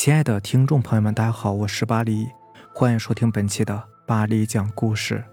亲爱的听众朋友们，大家好，我是巴黎，欢迎收听本期的巴黎讲故事。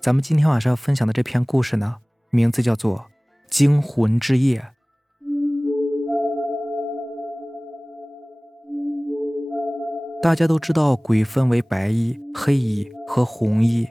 咱们今天晚上要分享的这篇故事呢，名字叫做《惊魂之夜》。大家都知道，鬼分为白衣、黑衣和红衣，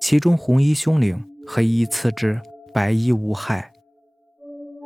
其中红衣凶灵，黑衣次之，白衣无害。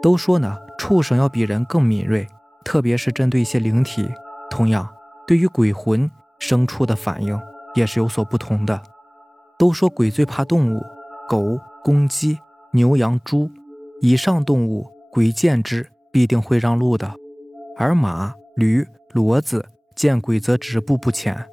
都说呢，畜生要比人更敏锐，特别是针对一些灵体。同样，对于鬼魂，牲畜的反应也是有所不同的。都说鬼最怕动物，狗、公鸡、牛、羊、猪以上动物，鬼见之必定会让路的，而马、驴、骡子。见鬼则止步不前，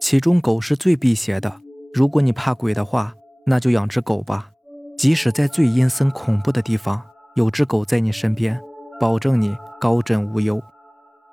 其中狗是最辟邪的。如果你怕鬼的话，那就养只狗吧。即使在最阴森恐怖的地方，有只狗在你身边，保证你高枕无忧。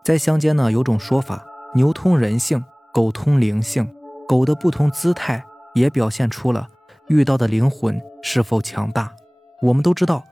在乡间呢，有种说法：牛通人性，狗通灵性。狗的不同姿态也表现出了遇到的灵魂是否强大。我们都知道，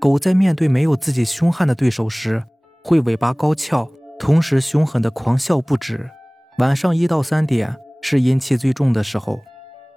狗在面对没有自己凶悍的对手时，会尾巴高翘。同时凶狠的狂笑不止，晚上一到三点是阴气最重的时候。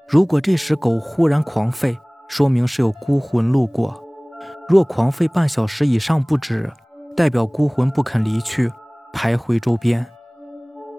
如果这时狗忽然狂吠，说明是有孤魂路过；若狂吠半小时以上不止，代表孤魂不肯离去，徘徊周边。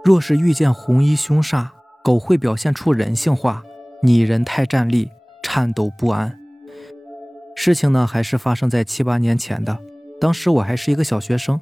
若是遇见红衣凶煞，狗会表现出人性化，拟人态站立，颤抖不安。事情呢，还是发生在七八年前的，当时我还是一个小学生。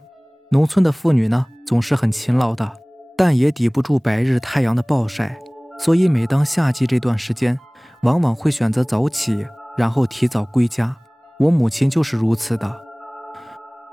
农村的妇女呢，总是很勤劳的，但也抵不住白日太阳的暴晒，所以每当夏季这段时间，往往会选择早起，然后提早归家。我母亲就是如此的。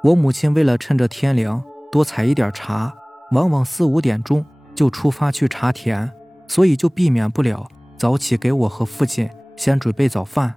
我母亲为了趁着天凉多采一点茶，往往四五点钟就出发去茶田，所以就避免不了早起给我和父亲先准备早饭。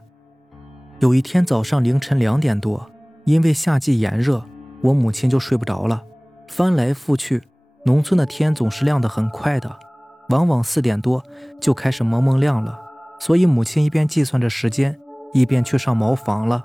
有一天早上凌晨两点多，因为夏季炎热。我母亲就睡不着了，翻来覆去，农村的天总是亮得很快的，往往四点多就开始蒙蒙亮了。所以母亲一边计算着时间，一边去上茅房了。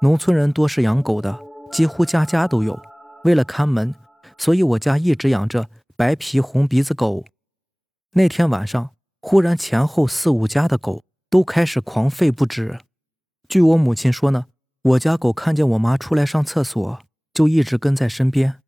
农村人多是养狗的，几乎家家都有。为了看门，所以我家一直养着白皮红鼻子狗。那天晚上，忽然前后四五家的狗都开始狂吠不止。据我母亲说呢，我家狗看见我妈出来上厕所。就一直跟在身边，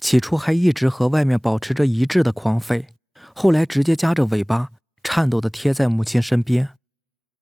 起初还一直和外面保持着一致的狂吠，后来直接夹着尾巴，颤抖的贴在母亲身边。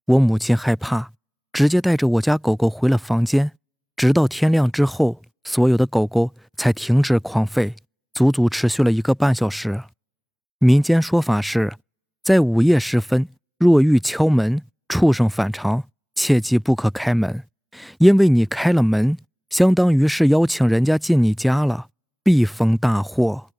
我母亲害怕，直接带着我家狗狗回了房间。直到天亮之后，所有的狗狗才停止狂吠，足足持续了一个半小时。民间说法是，在午夜时分，若遇敲门，畜生反常，切记不可开门，因为你开了门。相当于是邀请人家进你家了，必逢大祸。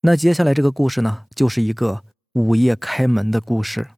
那接下来这个故事呢，就是一个午夜开门的故事。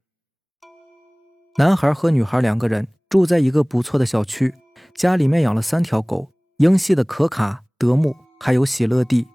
男孩和女孩两个人住在一个不错的小区，家里面养了三条狗：英系的可卡、德牧，还有喜乐蒂。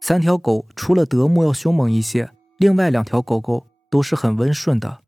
三条狗除了德牧要凶猛一些，另外两条狗狗都是很温顺的。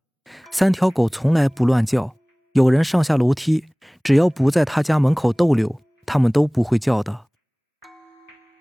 三条狗从来不乱叫，有人上下楼梯，只要不在他家门口逗留。他们都不会叫的。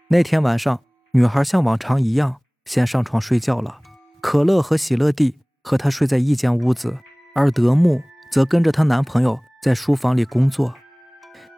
那天晚上，女孩像往常一样先上床睡觉了。可乐和喜乐蒂和她睡在一间屋子，而德牧则跟着她男朋友在书房里工作。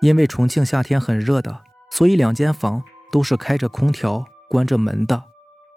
因为重庆夏天很热的，所以两间房都是开着空调、关着门的。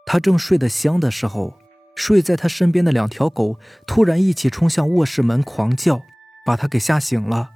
她正睡得香的时候，睡在她身边的两条狗突然一起冲向卧室门狂叫，把她给吓醒了，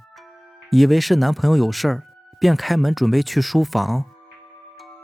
以为是男朋友有事儿。便开门准备去书房，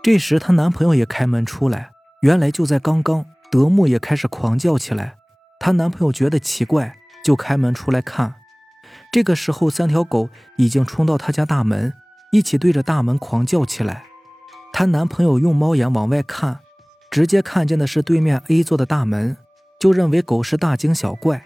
这时她男朋友也开门出来。原来就在刚刚，德牧也开始狂叫起来。她男朋友觉得奇怪，就开门出来看。这个时候，三条狗已经冲到他家大门，一起对着大门狂叫起来。她男朋友用猫眼往外看，直接看见的是对面 A 座的大门，就认为狗是大惊小怪，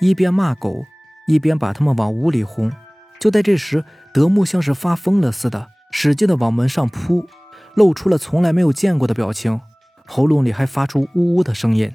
一边骂狗，一边把他们往屋里轰。就在这时，德牧像是发疯了似的，使劲的往门上扑，露出了从来没有见过的表情，喉咙里还发出呜呜的声音。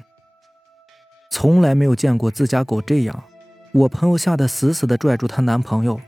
从来没有见过自家狗这样，我朋友吓得死死的拽住她男朋友。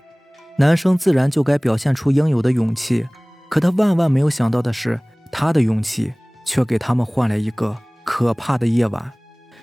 男生自然就该表现出应有的勇气，可他万万没有想到的是，他的勇气却给他们换来一个可怕的夜晚。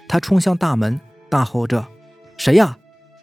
他冲向大门，大吼着：“谁呀？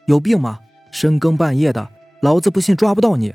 有病吗？深更半夜的，老子不信抓不到你！”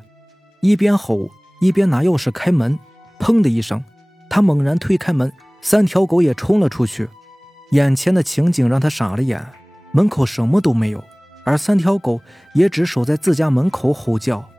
一边吼一边拿钥匙开门。砰的一声，他猛然推开门，三条狗也冲了出去。眼前的情景让他傻了眼，门口什么都没有，而三条狗也只守在自家门口吼叫。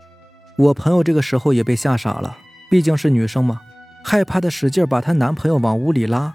我朋友这个时候也被吓傻了，毕竟是女生嘛，害怕的使劲把她男朋友往屋里拉。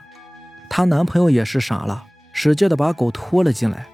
她男朋友也是傻了，使劲的把狗拖了进来。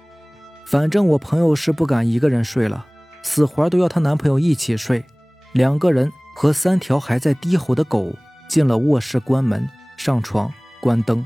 反正我朋友是不敢一个人睡了，死活都要她男朋友一起睡。两个人和三条还在低吼的狗进了卧室，关门，上床，关灯。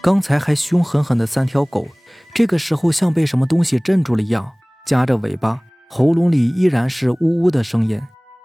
刚才还凶狠狠的三条狗，这个时候像被什么东西镇住了一样，夹着尾巴。喉咙里依然是呜呜的声音，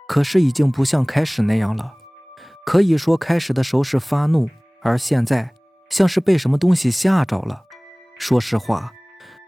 可是已经不像开始那样了。可以说，开始的时候是发怒，而现在像是被什么东西吓着了。说实话，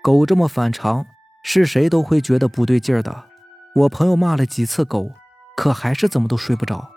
狗这么反常，是谁都会觉得不对劲儿的。我朋友骂了几次狗，可还是怎么都睡不着，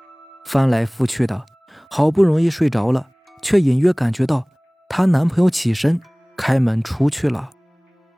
翻来覆去的，好不容易睡着了，却隐约感觉到她男朋友起身开门出去了。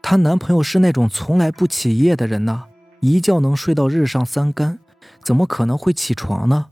她男朋友是那种从来不起夜的人呢。一觉能睡到日上三竿，怎么可能会起床呢？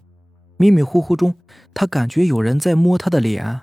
迷迷糊糊中，他感觉有人在摸他的脸。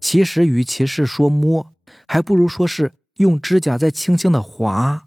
其实，与其是说摸，还不如说是用指甲在轻轻的划。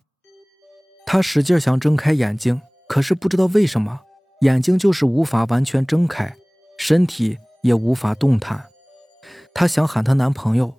他使劲想睁开眼睛，可是不知道为什么，眼睛就是无法完全睁开，身体也无法动弹。她想喊她男朋友，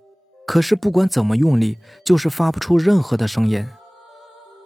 可是不管怎么用力，就是发不出任何的声音。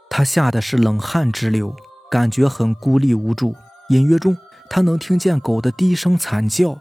他吓得是冷汗直流，感觉很孤立无助。隐约中，他能听见狗的低声惨叫。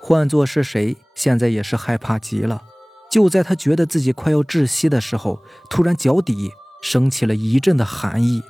换作是谁，现在也是害怕极了。就在他觉得自己快要窒息的时候，突然脚底升起了一阵的寒意，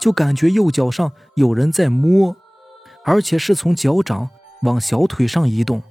就感觉右脚上有人在摸，而且是从脚掌往小腿上移动。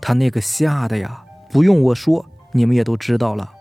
他那个吓得呀，不用我说，你们也都知道了。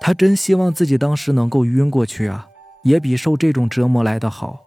他真希望自己当时能够晕过去啊，也比受这种折磨来的好。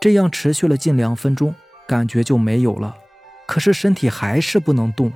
这样持续了近两分钟，感觉就没有了。可是身体还是不能动，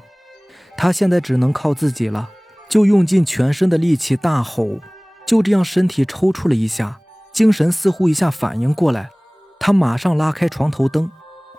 他现在只能靠自己了，就用尽全身的力气大吼。就这样，身体抽搐了一下，精神似乎一下反应过来，他马上拉开床头灯，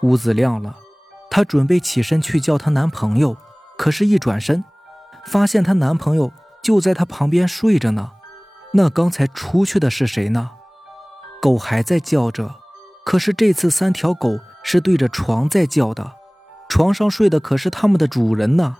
屋子亮了。她准备起身去叫她男朋友，可是，一转身，发现她男朋友。就在她旁边睡着呢，那刚才出去的是谁呢？狗还在叫着，可是这次三条狗是对着床在叫的，床上睡的可是他们的主人呢，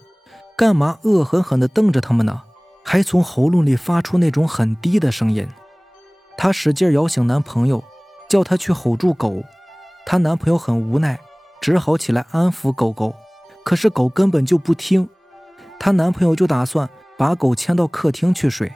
干嘛恶狠狠地瞪着他们呢？还从喉咙里发出那种很低的声音。她使劲摇醒男朋友，叫他去吼住狗。她男朋友很无奈，只好起来安抚狗狗，可是狗根本就不听。她男朋友就打算。把狗牵到客厅去睡，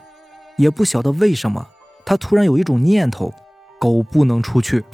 也不晓得为什么，她突然有一种念头：狗不能出去。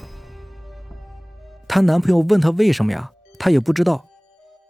她男朋友问她为什么呀？她也不知道。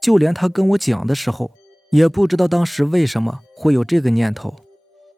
就连她跟我讲的时候，也不知道当时为什么会有这个念头。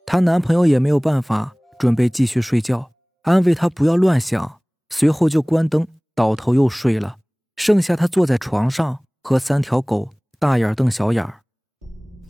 她男朋友也没有办法，准备继续睡觉，安慰她不要乱想，随后就关灯，倒头又睡了。剩下她坐在床上和三条狗大眼瞪小眼儿。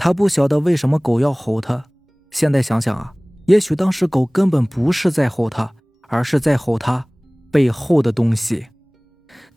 他不晓得为什么狗要吼他，现在想想啊，也许当时狗根本不是在吼他，而是在吼他背后的东西。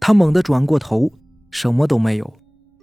他猛地转过头，什么都没有。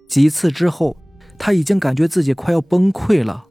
几次之后，他已经感觉自己快要崩溃了，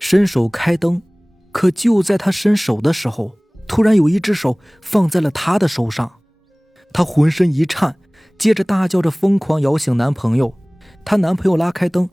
伸手开灯，可就在他伸手的时候，突然有一只手放在了他的手上，他浑身一颤，接着大叫着疯狂摇醒男朋友。她男朋友拉开灯。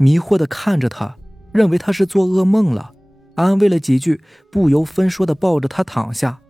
迷惑地看着他，认为他是做噩梦了，安慰了几句，不由分说地抱着他躺下。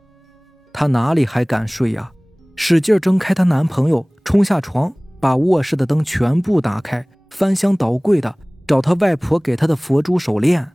他哪里还敢睡呀？使劲睁开她男朋友，冲下床，把卧室的灯全部打开，翻箱倒柜的找她外婆给她的佛珠手链。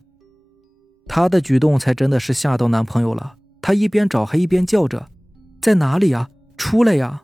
她的举动才真的是吓到男朋友了。他一边找还一边叫着：“在哪里呀？出来呀！”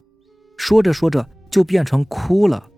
说着说着就变成哭了。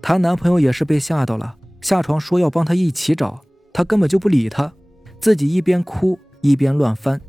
她男朋友也是被吓到了。下床说要帮他一起找，他根本就不理他，自己一边哭一边乱翻，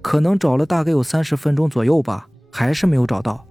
可能找了大概有三十分钟左右吧，还是没有找到。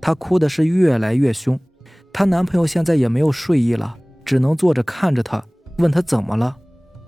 她哭的是越来越凶，她男朋友现在也没有睡意了，只能坐着看着她，问她怎么了。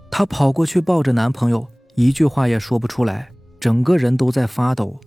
她跑过去抱着男朋友，一句话也说不出来，整个人都在发抖。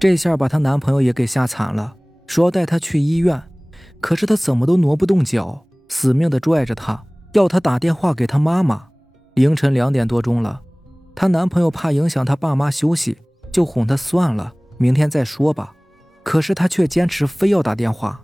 这下把她男朋友也给吓惨了，说要带她去医院，可是她怎么都挪不动脚，死命的拽着她，要她打电话给她妈妈。凌晨两点多钟了，她男朋友怕影响她爸妈休息，就哄她算了，明天再说吧。可是她却坚持非要打电话，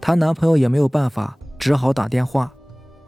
她男朋友也没有办法，只好打电话。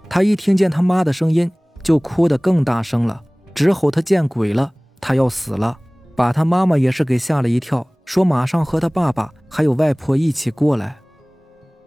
她一听见他妈的声音，就哭得更大声了，直吼她见鬼了，她要死了，把她妈妈也是给吓了一跳。说马上和她爸爸还有外婆一起过来。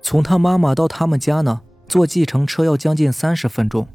从她妈妈到他们家呢，坐计程车要将近三十分钟。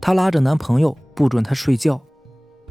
她拉着男朋友不准他睡觉，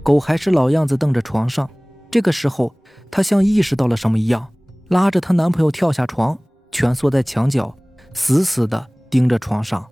狗还是老样子瞪着床上。这个时候，她像意识到了什么一样，拉着她男朋友跳下床，蜷缩在墙角，死死地盯着床上。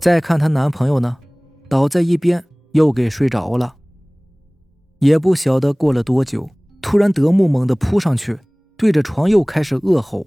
再看她男朋友呢，倒在一边又给睡着了。也不晓得过了多久。突然，德牧猛地扑上去，对着床又开始恶吼，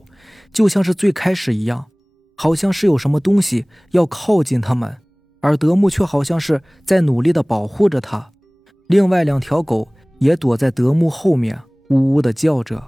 就像是最开始一样，好像是有什么东西要靠近他们，而德牧却好像是在努力的保护着他。另外两条狗也躲在德牧后面，呜呜的叫着。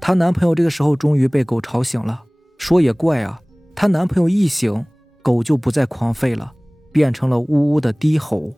她男朋友这个时候终于被狗吵醒了，说也怪啊，她男朋友一醒，狗就不再狂吠了，变成了呜呜的低吼。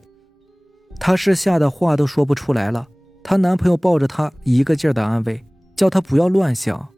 她是吓得话都说不出来了。她男朋友抱着她，一个劲儿的安慰，叫她不要乱想。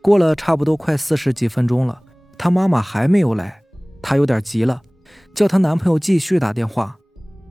过了差不多快四十几分钟了，她妈妈还没有来，她有点急了，叫她男朋友继续打电话。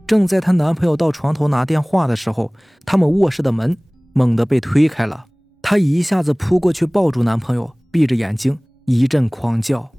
正在她男朋友到床头拿电话的时候，他们卧室的门猛地被推开了，她一下子扑过去抱住男朋友，闭着眼睛一阵狂叫。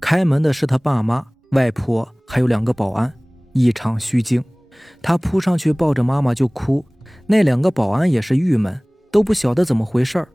开门的是她爸妈、外婆，还有两个保安，一场虚惊。她扑上去抱着妈妈就哭。那两个保安也是郁闷，都不晓得怎么回事儿，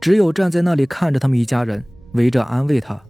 只有站在那里看着他们一家人围着安慰他。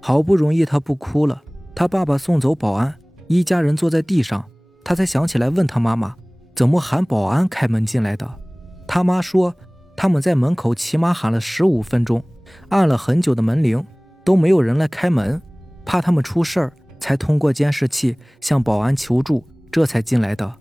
好不容易他不哭了，他爸爸送走保安，一家人坐在地上，他才想起来问他妈妈怎么喊保安开门进来的。他妈说他们在门口起码喊了十五分钟，按了很久的门铃都没有人来开门，怕他们出事儿，才通过监视器向保安求助，这才进来的。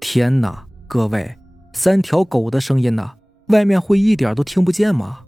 天哪！各位，三条狗的声音呢？外面会一点都听不见吗？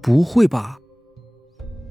不会吧？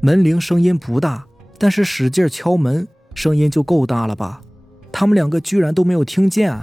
门铃声音不大，但是使劲敲门，声音就够大了吧？他们两个居然都没有听见。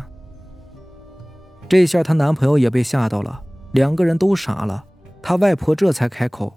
这下她男朋友也被吓到了，两个人都傻了。她外婆这才开口：“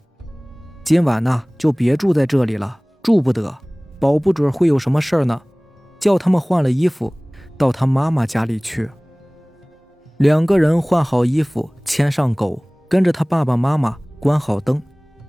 今晚呢，就别住在这里了，住不得，保不准会有什么事儿呢。叫他们换了衣服，到他妈妈家里去。”两个人换好衣服，牵上狗，跟着他爸爸妈妈关好灯，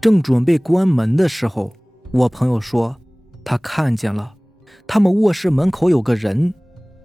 正准备关门的时候，我朋友说他看见了，他们卧室门口有个人，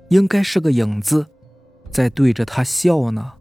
应该是个影子，在对着他笑呢。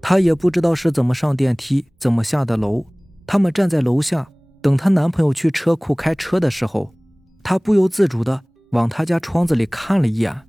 他也不知道是怎么上电梯，怎么下的楼。他们站在楼下等她男朋友去车库开车的时候，她不由自主的往他家窗子里看了一眼。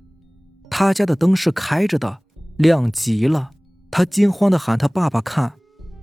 他家的灯是开着的，亮极了。他惊慌的喊他爸爸看，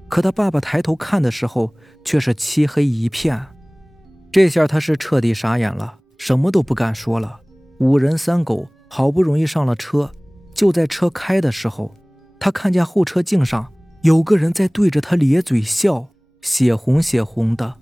可他爸爸抬头看的时候，却是漆黑一片。这下他是彻底傻眼了，什么都不敢说了。五人三狗好不容易上了车，就在车开的时候，他看见后车镜上有个人在对着他咧嘴笑，血红血红的。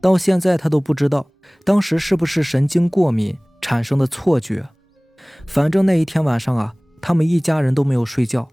到现在他都不知道当时是不是神经过敏产生的错觉。反正那一天晚上啊，他们一家人都没有睡觉，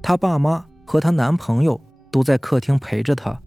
她爸妈和她男朋友都在客厅陪着她，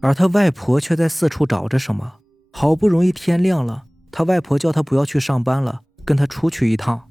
而她外婆却在四处找着什么。好不容易天亮了，她外婆叫她不要去上班了，跟她出去一趟。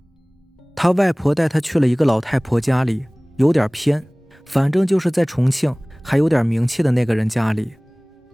她外婆带她去了一个老太婆家里，有点偏，反正就是在重庆还有点名气的那个人家里。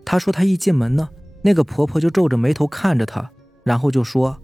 她说她一进门呢，那个婆婆就皱着眉头看着她，然后就说：“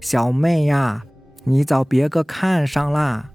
小妹呀。”你找别个看上啦！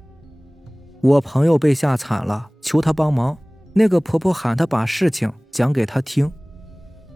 我朋友被吓惨了，求她帮忙。那个婆婆喊她把事情讲给她听，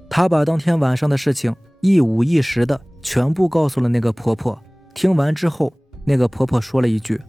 她把当天晚上的事情一五一十的全部告诉了那个婆婆。听完之后，那个婆婆说了一句：“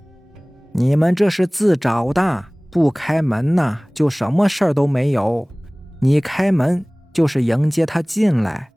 你们这是自找的，不开门呐，就什么事儿都没有。你开门就是迎接他进来。”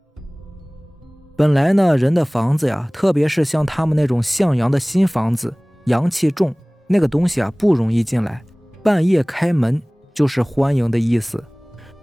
本来呢，人的房子呀，特别是像他们那种向阳的新房子，阳气重，那个东西啊不容易进来。半夜开门就是欢迎的意思。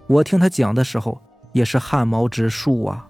我听他讲的时候，也是汗毛直竖啊。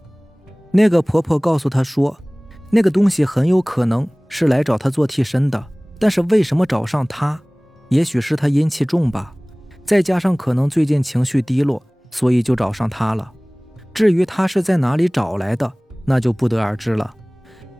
那个婆婆告诉他说，那个东西很有可能是来找他做替身的，但是为什么找上他？也许是他阴气重吧，再加上可能最近情绪低落，所以就找上他了。至于他是在哪里找来的？那就不得而知了。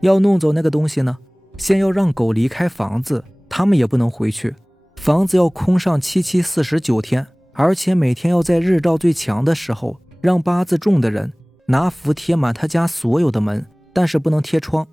要弄走那个东西呢，先要让狗离开房子，他们也不能回去。房子要空上七七四十九天，而且每天要在日照最强的时候，让八字重的人拿符贴满他家所有的门，但是不能贴窗。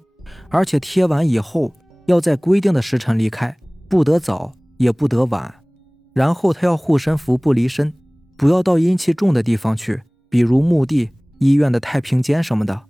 而且贴完以后，要在规定的时辰离开，不得早，也不得晚。然后他要护身符不离身，不要到阴气重的地方去，比如墓地、医院的太平间什么的。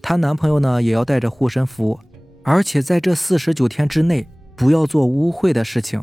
她男朋友呢，也要带着护身符，而且在这四十九天之内，不要做污秽的事情。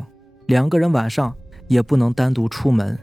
两个人晚上也不能单独出门。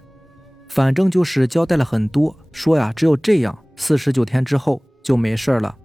反正就是交代了很多，说呀，只有这样，四十九天之后就没事了。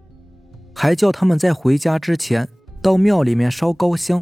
还叫他们在回家之前到庙里面烧高香。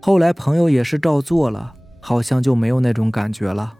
后来朋友也是照做了，好像就没有那种感觉了。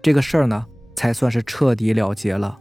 这个事儿呢，才算是彻底了结了。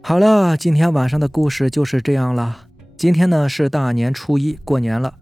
好了，今天晚上的故事就是这样了。今天呢是大年初一，过年了，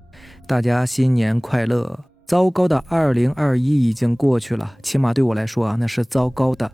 大家新年快乐。糟糕的二零二一已经过去了，起码对我来说啊，那是糟糕的。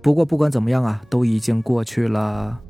不过不管怎么样啊，都已经过去了。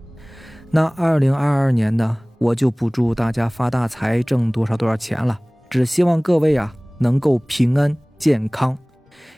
那二零二二年呢，我就不祝大家发大财，挣多少多少钱了，只希望各位啊能够平安健康。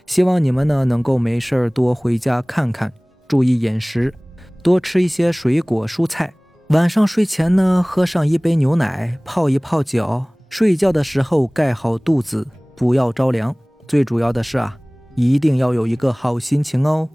希望你们呢能够没事儿多回家看看，注意饮食。多吃一些水果蔬菜，晚上睡前呢喝上一杯牛奶，泡一泡脚，睡觉的时候盖好肚子，不要着凉。最主要的是啊，一定要有一个好心情哦。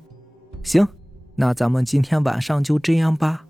行，那咱们今天晚上就这样吧。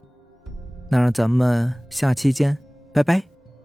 那让咱们下期见，拜拜，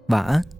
晚安。